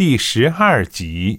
第十二集。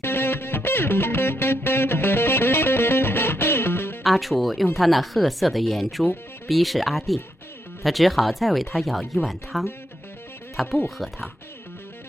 阿楚用他那褐色的眼珠逼视阿定，他只好再为他舀一碗汤。他不喝汤，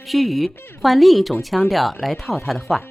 须臾换另一种腔调来套他的话：“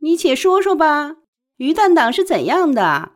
你且说说吧，鱼蛋党是怎样的？”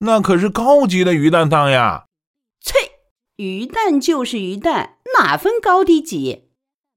那可是高级的鱼蛋汤呀！切，鱼蛋就是鱼蛋，哪分高低级？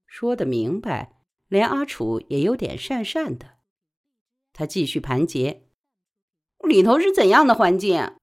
说的明白。连阿楚也有点讪讪的，他继续盘结：“里头是怎样的环境？”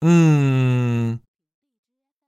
嗯，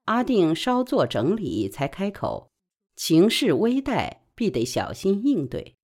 阿定稍作整理，才开口：“情势危殆，必得小心应对。”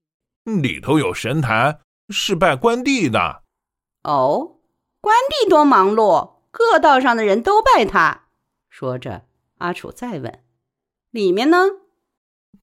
里头有神坛，是拜关帝的。哦，关帝多忙碌，各道上的人都拜他。说着，阿楚再问：“里面呢？”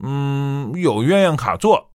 嗯，有鸳鸯卡座，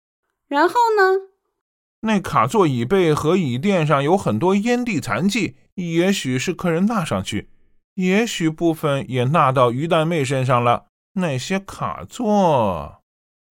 然后呢？那卡座椅背和椅垫上有很多烟蒂残迹，也许是客人纳上去，也许部分也纳到鱼蛋妹身上了。那些卡座，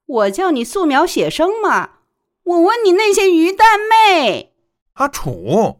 我叫你素描写生嘛？我问你那些鱼蛋妹。阿楚，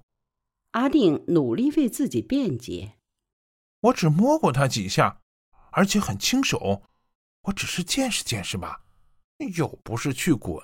阿定努力为自己辩解。我只摸过他几下，而且很轻手。我只是见识见识吧，又不是去滚，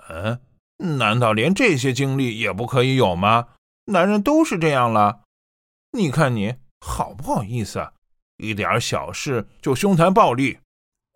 难道连这些经历也不可以有吗？男人都是这样了。你看你好不好意思啊？一点小事就凶残暴力。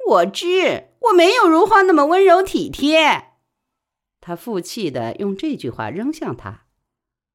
我知我没有如花那么温柔体贴。他负气的用这句话扔向他，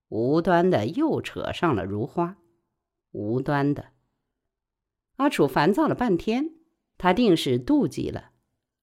无端的又扯上了如花，无端的。阿楚烦躁了半天。他定是妒忌了，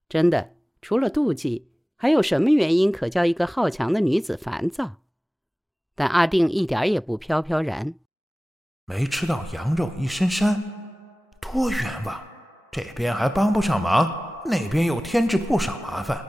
真的，除了妒忌，还有什么原因可叫一个好强的女子烦躁？但阿定一点也不飘飘然。没吃到羊肉一身膻，多冤枉！这边还帮不上忙，那边又添置不少麻烦，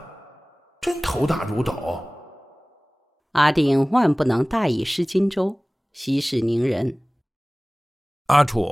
真头大如斗。阿定万不能大意失荆州，息事宁人。阿楚，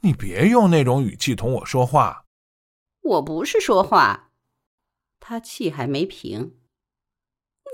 你别用那种语气同我说话。我不是说话，他气还没平。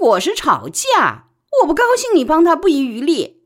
我是吵架，我不高兴，你帮他不遗余力。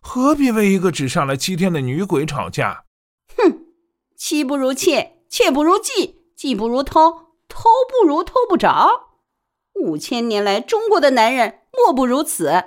何必为一个只上来七天的女鬼吵架？哼，妻不如妾，妾不如妓，妓不如偷，偷不如偷不着。五千年来，中国的男人莫不如此。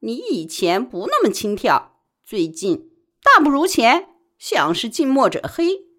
你以前不那么轻佻，最近大不如前，像是近墨者黑。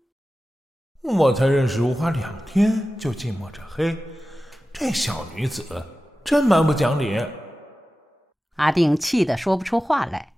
我才认识如花两天就近墨者黑，这小女子真蛮不讲理。阿定气得说不出话来，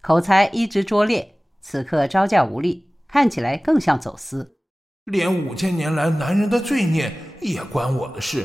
口才一直拙劣，此刻招架无力，看起来更像走私。连五千年来男人的罪孽也关我的事，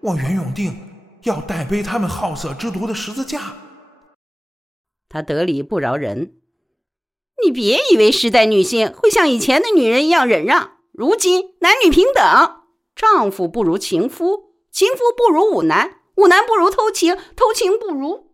我袁永定要代背他们好色之徒的十字架。他得理不饶人，你别以为时代女性会像以前的女人一样忍让。如今男女平等，丈夫不如情夫，情夫不如武男，武男不如偷情，偷情不如……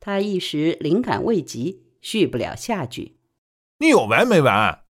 他一时灵感未及，续不了下句。你有完没完？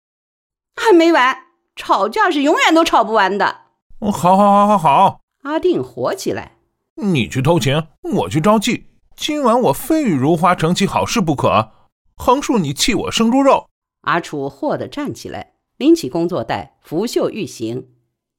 还没完，吵架是永远都吵不完的。好，好，好，好，好！阿定火起来。你去偷情，我去招妓。今晚我非与如花成其好事不可。横竖你弃我生猪肉。阿楚霍地站起来。拎起工作袋，拂袖欲行。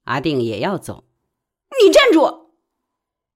阿定也要走，你站住！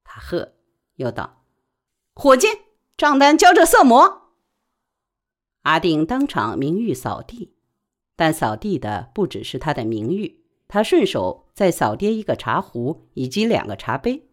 他喝，又道：“伙计，账单交这色魔。”阿定当场名誉扫地，但扫地的不只是他的名誉，他顺手再扫跌一个茶壶以及两个茶杯，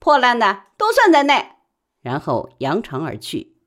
破烂的都算在内，然后扬长而去。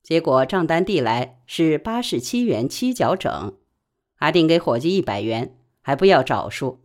结果账单递来是八十七元七角整。阿定给伙计一百元，还不要找数。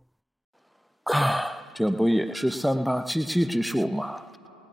啊，这不也是三八七七之数吗？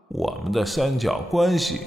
我们的三角关系，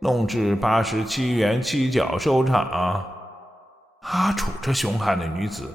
弄至八十七元七角收场。阿楚这凶悍的女子，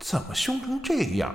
怎么凶成这样？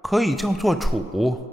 可以叫做楚。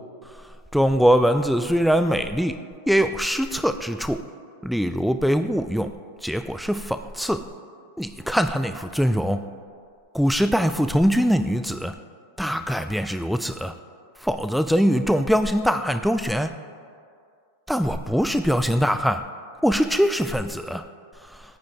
中国文字虽然美丽，也有失策之处，例如被误用，结果是讽刺。你看她那副尊容。古时代父从军的女子，大概便是如此。否则怎与众彪形大汉周旋？但我不是彪形大汉，我是知识分子。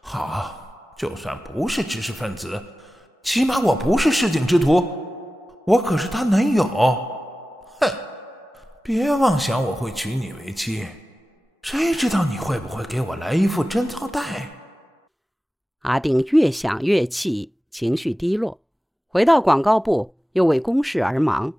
好，就算不是知识分子，起码我不是市井之徒。我可是他男友。哼，别妄想我会娶你为妻。谁知道你会不会给我来一副贞操带？阿定越想越气，情绪低落，回到广告部，又为公事而忙。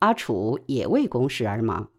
阿楚也为公事而忙。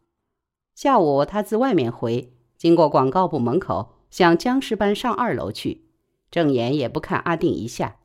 下午，他自外面回，经过广告部门口，像僵尸般上二楼去，正眼也不看阿定一下。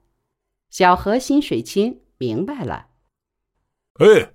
小何心水清，明白了。哎，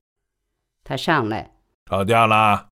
他上来，吵架啦？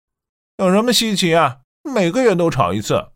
有什么稀奇啊？每个月都吵一次。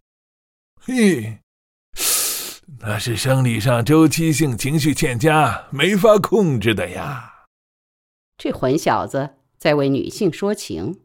嘿，那是生理上周期性情绪欠佳，没法控制的呀。这混小子在为女性说情。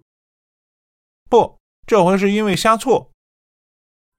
不，这回是因为呷醋。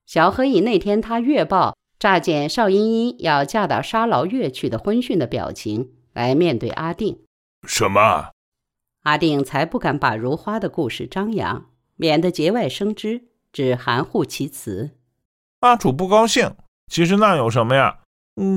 小何以那天他月报乍见邵茵茵要嫁到沙劳越去的婚讯的表情来面对阿定。什么？阿定才不敢把如花的故事张扬，免得节外生枝，只含糊其辞。阿楚不高兴，其实那有什么呀？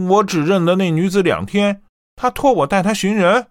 我只认得那女子两天，她托我带她寻人。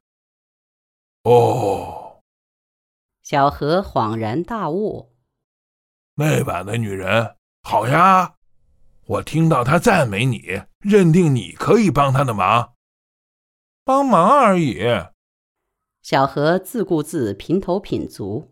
哦。小何恍然大悟：“那晚的女人好呀，我听到她赞美你，认定你可以帮她的忙。帮忙而已。”小何自顾自品头品足，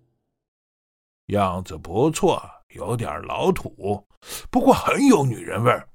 样子不错，有点老土，不过很有女人味儿。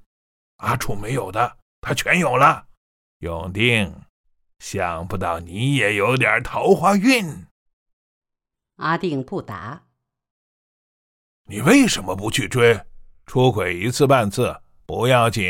阿楚没有的，他全有了。永定，想不到你也有点桃花运。阿定不答。你为什么不去追？出轨一次半次不要紧，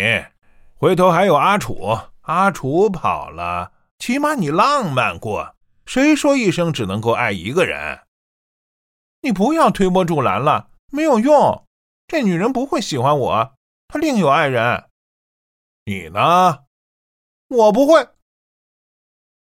回头还有阿楚。阿楚跑了，起码你浪漫过。谁说一生只能够爱一个人？你不要推波助澜了，没有用。这女人不会喜欢我，她另有爱人。你呢？我不会，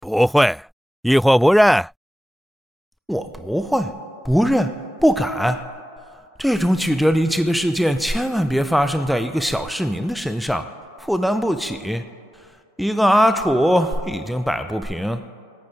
不会，亦或不认。我不会，不认，不敢。这种曲折离奇的事件，千万别发生在一个小市民的身上，负担不起。一个阿楚已经摆不平，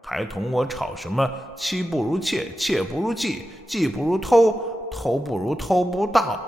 还同我吵什么“妻不如妾，妾不如妓，妓不如偷，偷不如偷不到”。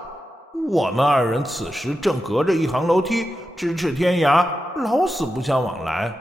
我们二人此时正隔着一行楼梯，咫尺天涯，老死不相往来。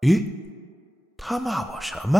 咦，他骂我什么？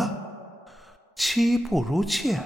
妻不如妾，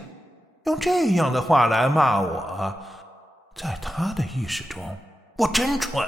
用这样的话来骂我，在他的意识中，我真蠢。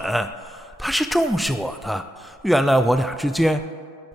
他是重视我的，原来我俩之间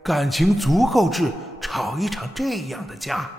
感情足够治吵一场这样的架。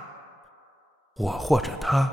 我或者他，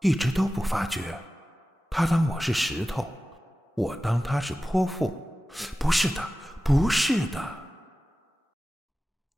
一直都不发觉。他当我是石头，我当他是泼妇。不是的，不是的。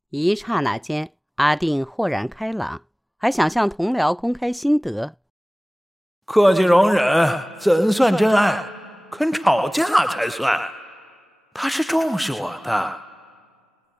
一刹那间。阿定豁然开朗，还想向同僚公开心得。客气容忍，怎算真爱？肯吵架才算。他是重视我的，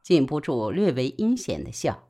禁不住略微阴险的笑。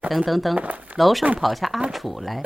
噔噔噔，楼上跑下阿楚来，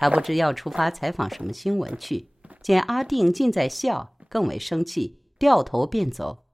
他不知要出发采访什么新闻去，见阿定竟在笑，更为生气，掉头便走。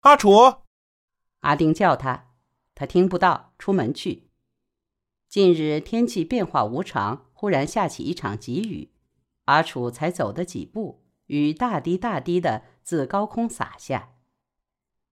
阿楚，阿定叫他，他听不到，出门去。近日天气变化无常，忽然下起一场急雨，阿楚才走的几步，雨大滴大滴的自高空洒下。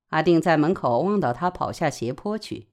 阿定在门口望到他跑下斜坡去，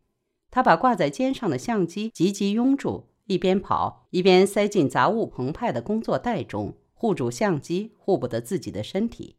他把挂在肩上的相机急急拥住，一边跑一边塞进杂物澎湃的工作袋中，护住相机，护不得自己的身体。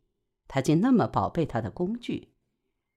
他竟那么宝贝他的工具，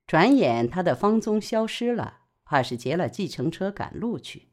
转眼他的方宗消失了，怕是劫了计程车赶路去。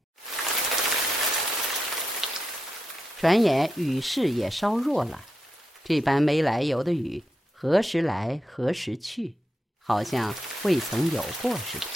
转眼雨势也稍弱了，这般没来由的雨，何时来何时去，好像未曾有过似的。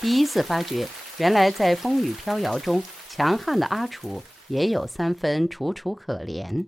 第一次发觉，原来在风雨飘摇中，强悍的阿楚也有三分楚楚可怜。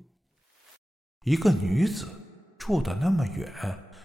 一个女子住得那么远，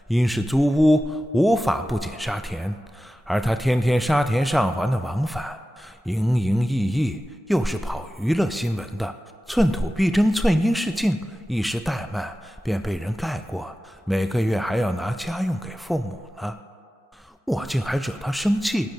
因是租屋，无法不捡沙田，而她天天沙田上环的往返。营营役役，又是跑娱乐新闻的，寸土必争，寸阴是镜，一时怠慢便被人盖过。每个月还要拿家用给父母呢，我竟还惹她生气，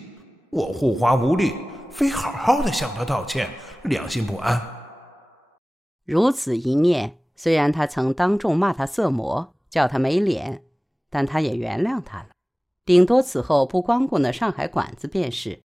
我护花无力，非好好的向她道歉，良心不安。如此一念，虽然他曾当众骂他色魔，叫他没脸，但他也原谅他了。顶多此后不光顾那上海馆子便是。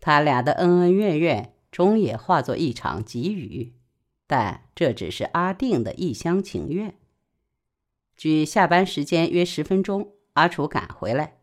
他俩的恩恩怨怨，终也化作一场急雨。但这只是阿定的一厢情愿。距下班时间约十分钟，阿楚赶回来。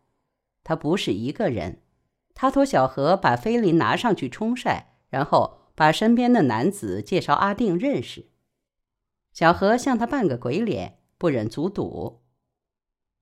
他不是一个人，他托小何把菲林拿上去冲晒，然后把身边的男子介绍阿定认识。小何向他扮个鬼脸，不忍卒睹。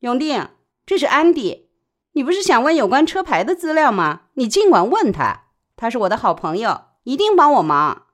永定。这是安迪，你不是想问有关车牌的资料吗？你尽管问他，他是我的好朋友，一定帮我忙。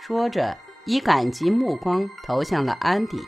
说着，以感激目光投向了安迪，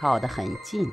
靠得很近。